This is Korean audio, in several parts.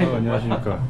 어, 안녕하십니까.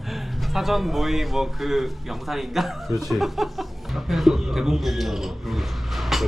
사전 모의 뭐 그 영상인가? 그렇지. 카페에서 대본 보고 뭐 그런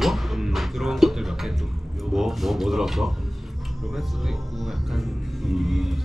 저거? 음, 들어온 것들 몇 개 좀 뭐? 뭐? 뭐 들었어? 로맨스도 있고 약간 음.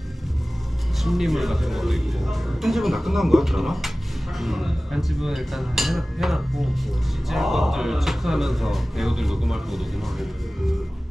심리물 같은 것도 있고 편집은 다 끝난 거야 드라마? 음, 편집은 일단 해놨, 해놨고 찔 것들 체크하면서 배우들 녹음할 거 녹음하고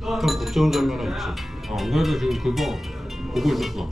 그럼 국정운전면허 있지 어, 그래도 지금 그거 보고 있었어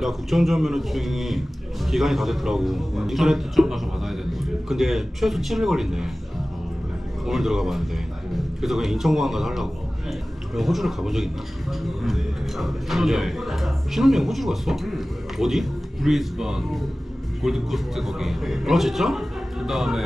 나 국정운전면허증이 기간이 다 됐더라고 인터넷 인터넷 좀 가서 받아야 되는 거지 근데 최소 7일 걸린대 오늘 들어가 봤는데 그래서 그냥 인천공항 가서 하려고 그럼 호주를 가본 적 있나? 신혼여행 신혼여행 호주로 갔어? 음. 어디? 브리즈번 골드코스트 거기 아 진짜? 그 다음에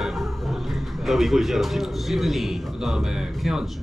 나 왜 이걸 이제 알았지? 시드니 그 다음에 케언즈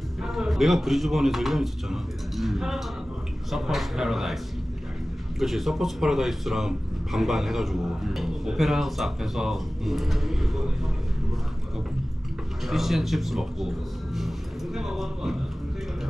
내가 브리즈번에서 1년 있었잖아 음. 서퍼스 패러다이스 그렇지 서퍼스 파라다이스랑 반반 해가지고. 음. 오페라 하우스 앞에서 음. 그 피시앤칩스 먹고.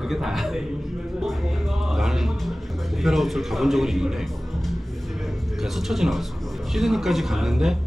그게 다야. 나는 오페라 하우스를 가본 적은 있는데 그냥 스쳐 지나갔어. 시드니까지 갔는데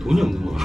돈이 없는 거야.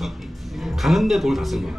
가는데 돈을 다 쓴 거야.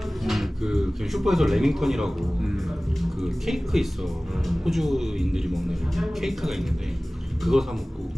그 그냥 슈퍼에서 레밍턴이라고 음. 그 케이크 있어. 호주인들이 먹는 케이크가 있는데 그거 사 먹고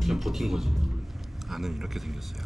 그냥 버틴 거지 나는 이렇게 생겼어요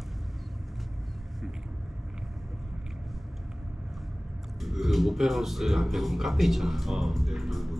그 오페라 하우스 앞에 보면 카페 있잖아 어.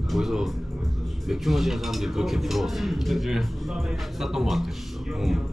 거기서 맥주 마시는 사람들이 그렇게 부러웠어. 그치 쌌던 거 같아 어.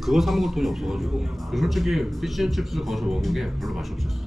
그거 사 먹을 돈이 없어가지고 솔직히 피시앤칩스 거기서 먹은 게 별로 맛이 없었어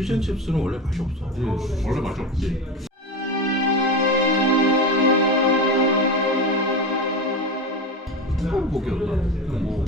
피쉬앤칩스는 원래 맛이 없어. 음. 원래 맛이 없지 소고기였나? 뭐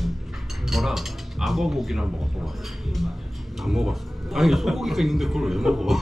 뭐랑 악어 고기랑 먹었던 거 같아 안 먹어봤어. 아니 소고기가 있는데 그걸 왜 먹어?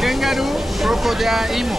Kangaroo, crocodile, emo.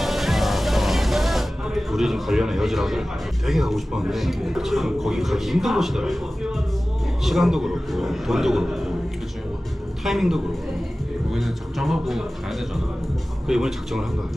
우리 집 관련 에어지락을 되게 가고 싶었는데 참 거기 가기 힘든 곳이더라고. 시간도 그렇고 돈도 그렇고 타이밍도 그렇고. 우리는 작정하고 가야 되잖아 그래 이번에 작정을 한 거야.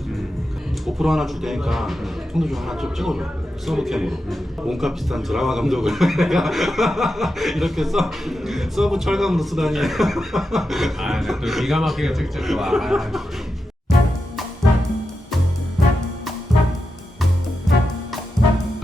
고프로 하나 줄 테니까 통도 좀 하나 좀 찍어줘. 서브캠으로. 몸값 비싼 드라마 감독을 내가 이렇게 서, 서브 철감으로 쓰다니. 아, 내가 또 기가 막히게 찍찍 또 아.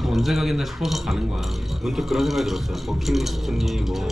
또 언제 가겠나 싶어서 가는 거야. 문득 그런 생각이 들었어요. 버킷리스트니 뭐,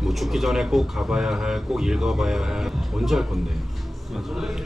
뭐 죽기 전에 꼭 가봐야 할, 꼭 읽어봐야 할, 언제 할 건데?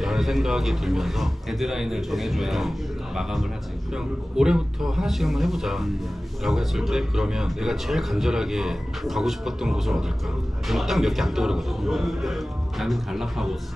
라는 생각이 들면서 데드라인을 정해줘야 마감을 하지. 그냥 올해부터 하나씩 한번 해보자 음. 라고 했을 때 그러면 내가 제일 간절하게 가고 싶었던 곳은 어딜까? 그럼 딱 몇 개 안 떠오르거든. 나는 갈라파고스.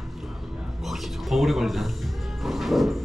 거기도. 더 오래 걸리잖아.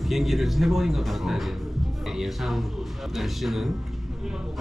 비행기를 세 번인가 갈아타야 돼. 예상 날씨는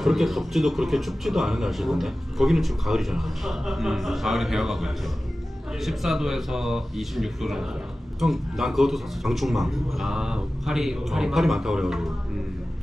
그렇게 덥지도 그렇게 춥지도 않은 날씨던데 거기는 지금 가을이잖아. 음, 가을이 되어가고 있죠. 14도에서 26도 정도. 형, 난 그것도 샀어. 장충망. 아, 파리, 어, 파리, 팔이 많다고 그래가지고. 음.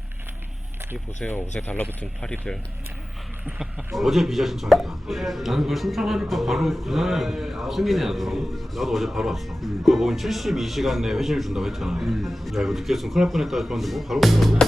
이 보세요, 옷에 달라붙은 파리들. 어제 비자 신청했다. 나는 그걸 신청하니까 바로 그날 승인이 나더라고. 나도 어제 바로 왔어. 음. 그거 보면 72시간 내에 회신을 준다고 했잖아. 음. 야 이거 늦게 했으면 큰일 날 뻔했다 그런데 뭐 바로 오더라고.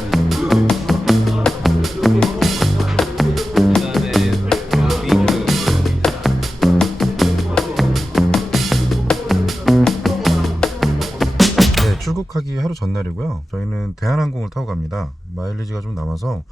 네, 출국하기 하루 전날이고요. 저희는 대한항공을 타고 갑니다. 마일리지가 좀 남아서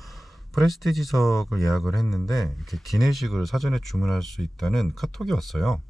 프레스티지석을 예약을 했는데 이렇게 기내식을 사전에 주문할 수 있다는 카톡이 왔어요.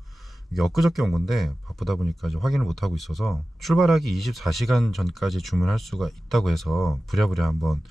이게 엊그저께 온 건데 바쁘다 보니까 이제 확인을 못 하고 있어서 출발하기 24시간 전까지 주문할 수가 있다고 해서 부랴부랴 한번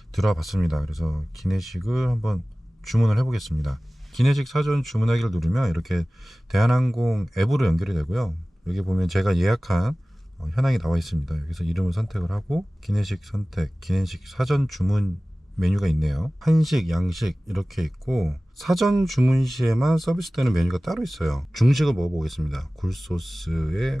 들어와 봤습니다. 그래서 기내식을 한번 주문을 해보겠습니다. 기내식 사전 주문하기를 누르면 이렇게 대한항공 앱으로 연결이 되고요. 여기 보면 제가 예약한 어, 현황이 나와 있습니다. 여기서 이름을 선택을 하고 기내식 선택, 기내식 사전 주문 메뉴가 있네요. 한식, 양식 이렇게 있고 사전 주문 시에만 서비스되는 메뉴가 따로 있어요. 중식을 먹어보겠습니다. 굴소스에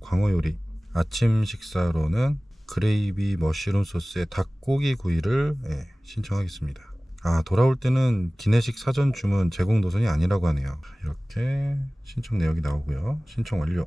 광어 요리. 아침 식사로는 그레이비 머쉬룸 소스의 닭고기 구이를 예, 신청하겠습니다. 아 돌아올 때는 기내식 사전 주문 제공 노선이 아니라고 하네요. 이렇게 신청 내역이 나오고요. 신청 완료.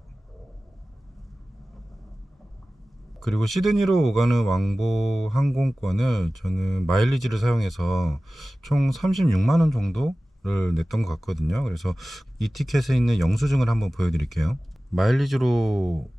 그리고 시드니로 오가는 왕복 항공권을 저는 마일리지를 사용해서 총 36만 원 정도를 냈던 것 같거든요. 그래서 이 티켓에 있는 영수증을 한번 보여드릴게요. 마일리지로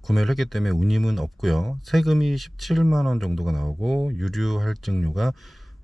구매를 했기 때문에 운임은 없고요. 세금이 17만 원 정도가 나오고 유류 할증료가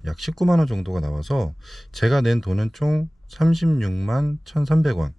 약 19만 원 정도가 나와서 제가 낸 돈은 총 36만 1,300원.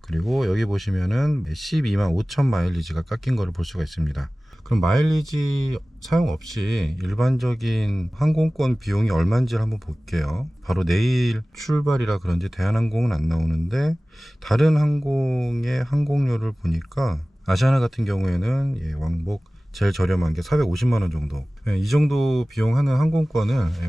그리고 여기 보시면은 12만 5천 마일리지가 깎인 거를 볼 수가 있습니다. 그럼 마일리지 사용 없이 일반적인 항공권 비용이 얼마인지를 한번 볼게요. 바로 내일 출발이라 그런지 대한항공은 안 나오는데 다른 항공의 항공료를 보니까 아시아나 같은 경우에는 예, 왕복 제일 저렴한 게 450만 원 정도. 예, 이 정도 비용 하는 항공권을 예,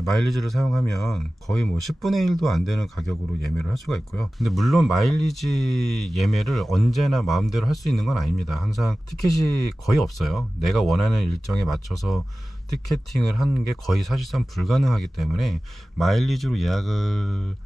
마일리지를 사용하면 거의 뭐 10분의 1도 안 되는 가격으로 예매를 할 수가 있고요. 근데 물론 마일리지 예매를 언제나 마음대로 할 수 있는 건 아닙니다. 항상 티켓이 거의 없어요. 내가 원하는 일정에 맞춰서 티켓팅을 하는 게 거의 사실상 불가능하기 때문에 마일리지로 예약을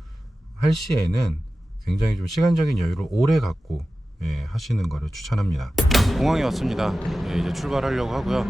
할 시에는 굉장히 좀 시간적인 여유를 오래 갖고 예, 하시는 거를 추천합니다. 공항에 왔습니다. 예, 이제 출발하려고 하고요.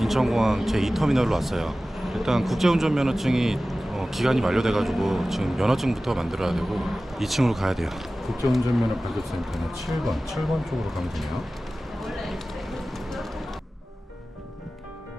인천공항 제2터미널로 왔어요. 일단 국제운전 면허증이 어, 기간이 만료돼가지고 지금 면허증부터 만들어야 되고 2층으로 가야 돼요. 국제운전 면허 발급센터는 7번, 7번 쪽으로 가면 되네요.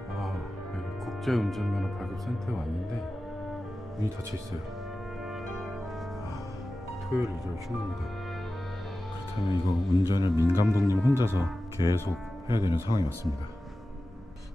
아, 여기 국제운전 면허 발급센터에 왔는데 문이 닫혀 있어요. 아, 토요일 일요일 휴무입니다. 그렇다면 이거 운전을 민 감독님 혼자서 계속 해야 되는 상황이 왔습니다.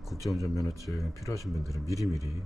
국제운전 면허증 필요하신 분들은 미리미리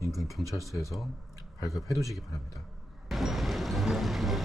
인근 경찰서에서 발급해 두시기 바랍니다.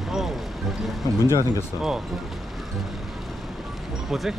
어, 형 문제가 생겼어. 어. 뭐지?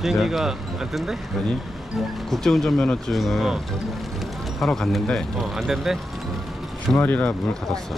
비행기가 안 뜬대? 아니 국제운전 면허증을 어. 하러 갔는데 어, 안 된대? 주말이라 문을 닫았어.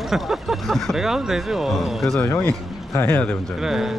내가 하면 되지 뭐. 어, 그래서 형이 다 해야 돼 운전. 그래.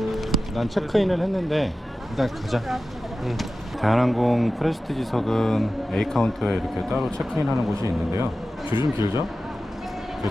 난 체크인을 했는데 일단 가자. 응. 대한항공 프레스티지석은 A 카운터에 이렇게 따로 체크인하는 곳이 있는데요. 줄이 좀 길죠?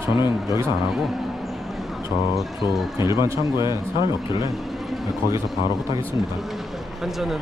저는 여기서 안 하고 저쪽 그냥 일반 창구에 사람이 없길래 거기서 바로 후딱했습니다. 한전은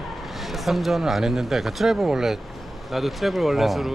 환전은 안 했는데 그 트래블 원래 나도 트래블 월렛으로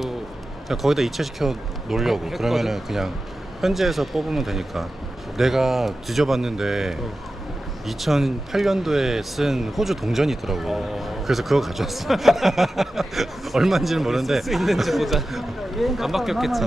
그냥 거기다 이체시켜 놓으려고 했거든. 그러면은 그냥 현지에서 뽑으면 되니까 내가 뒤져봤는데 어. 2008년도에 쓴 호주 동전이 있더라고 어. 그래서 그거 가져왔어 얼마인지는 모르는데 쓸수 있는지 보자. 안 바뀌었겠지.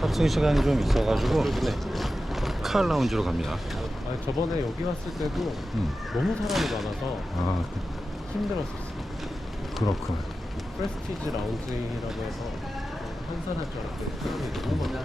탑승 시간이 좀 있어가지고 네. 칼 라운지로 갑니다 아 저번에 여기 왔을 때도 음. 너무 사람이 많아서 아 힘들었었어. 그렇군 프레스티지 라운지라고 해서 한산할 줄 알았는데 사람이 너무 많아.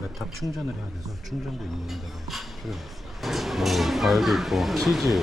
랩탑 충전을 해야 돼서 충전도 있는 데가 필요해 뭐 과일도 있고 치즈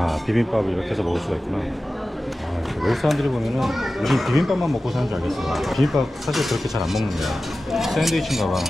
아 비빔밥을 이렇게 해서 먹을 수가 있구나. 아 외국 사람들이 보면은 요즘 비빔밥만 먹고 사는 줄 알겠어 비빔밥 사실 그렇게 잘 안 먹는 거야. 샌드위치인가 봐.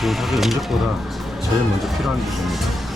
지금 사실 음식보다 제일 먼저 필요한 게 뭡니다.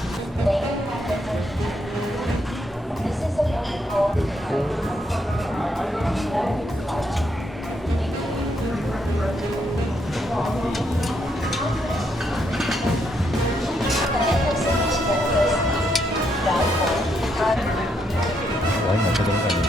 되는 거 아니에요?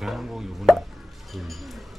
대한항공 요번에 그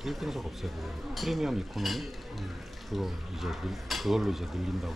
1등석 없애고 프리미엄 이코노미 그거 이제 늘- 그걸로 이제 늘린다고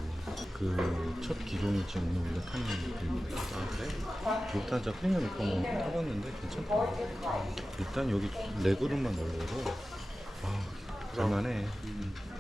그 첫 기종이 지금 오늘 원래 타는 비행기입니다. 아 그래? 루프탄자 프리미엄 이코노미 타봤는데 괜찮더라고. 일단 여기 레그룸만 넓어도 아 잘만해.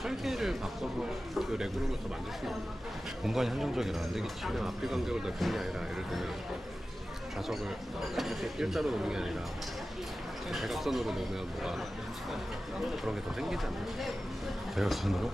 설계를 바꿔서 그 레그룸을 더 만들 수는 없나? 공간이 한정적이라 안 되겠지. 그냥 앞뒤 간격을 넓히는 게 아니라 예를 들면 좌석을 이렇게 일자로 놓는 게 아니라 대각선으로 놓으면 뭐가 그런 게 더 생기지 않나? 대각선으로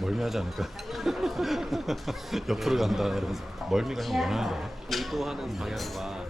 멀미하지 않을까? 옆으로 간다 이러면서 멀미가 형 원하는 거야? 의도하는 방향과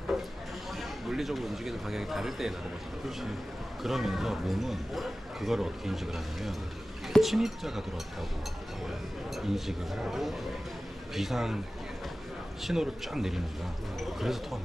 물리적으로 움직이는 방향이 다를 때에 나는 거잖아. 그러면서 몸은 그거를 어떻게 인식을 하냐면 침입자가 들어왔다고 인식을 하고 비상 신호를 쫙 내리는 거야. 그래서 거야.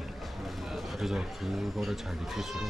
그래서 그거를 잘 느낄수록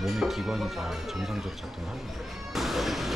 몸의 기관이 잘 정상적으로 작동을 하는 거야.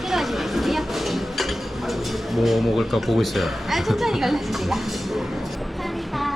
필요하시겠어요? 뭐 먹을까 보고 있어요. 아, 천천히 갈라주세요.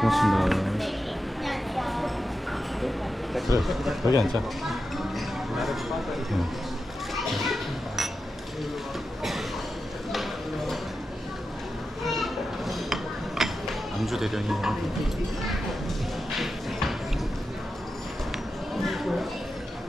고맙습니다. 그래, 여기 앉자. 응. 안주 대련이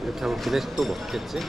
이렇게 하면 기내식도 먹겠지?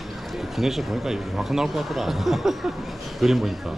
기내식 보니까 이만큼 나올 것 같더라. 그림 보니까.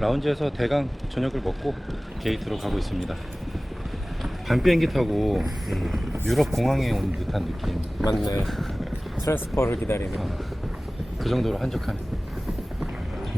라운지에서 대강 저녁을 먹고 게이트로 가고 있습니다. 밤 비행기 타고 유럽 공항에 온 듯한 느낌. 맞네. 트랜스퍼를 기다리면. 그 정도로 한적하네.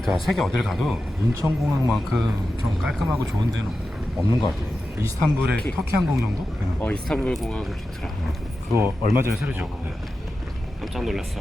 그러니까 세계 어딜 가도 인천공항만큼 좀 깔끔하고 좋은 데는 없는 것 같아요. 이스탄불의 터키 항공 정도? 그냥. 어 이스탄불 공항은 좋더라. 그거 얼마 전에 새로 지었거든. 깜짝 놀랐어.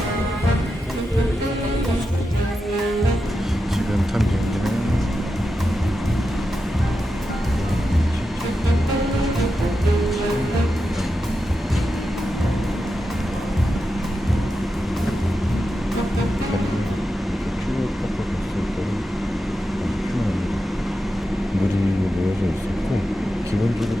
기본적으로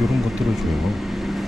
이런 것들을 줘요.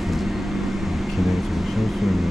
그 기내에서 쓸 수 있는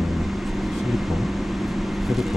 슬리퍼, 헤드폰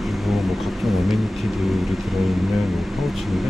그리고 뭐 각종 어메니티들이 들어있는 뭐 파우치인데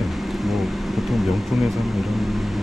뭐 보통 명품 회사나 이런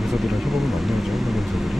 회사들이랑 협업을 많이 하죠 한국 회사들이.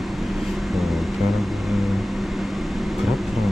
어, 대한항공은 그라프랑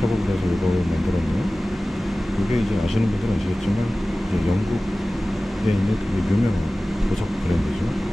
협업을 해서 이걸 만들었네요. 이게 이제 아시는 분들은 아시겠지만 영국에 있는 되게 유명한 도적 브랜드죠.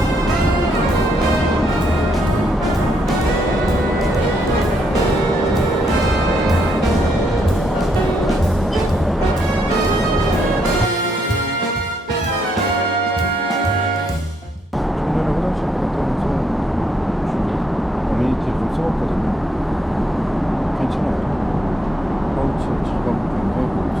괜찮아요. 파우치 질감 굉장히 좋죠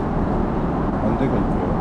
안 돼가 있고요.